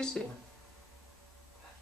Si.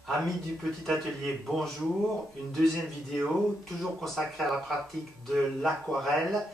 Amis du petit atelier, bonjour. Une deuxième vidéo, toujours consacrée à la pratique de l'aquarelle.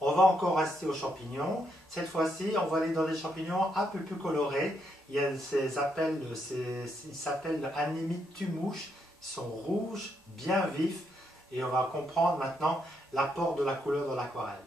On va encore rester aux champignons. Cette fois-ci, on va aller dans des champignons un peu plus colorés. Il y a ces appels, ils s'appellent anémite tumouche. Ils sont rouges, bien vifs. Et on va comprendre maintenant l'apport de la couleur dans l'aquarelle.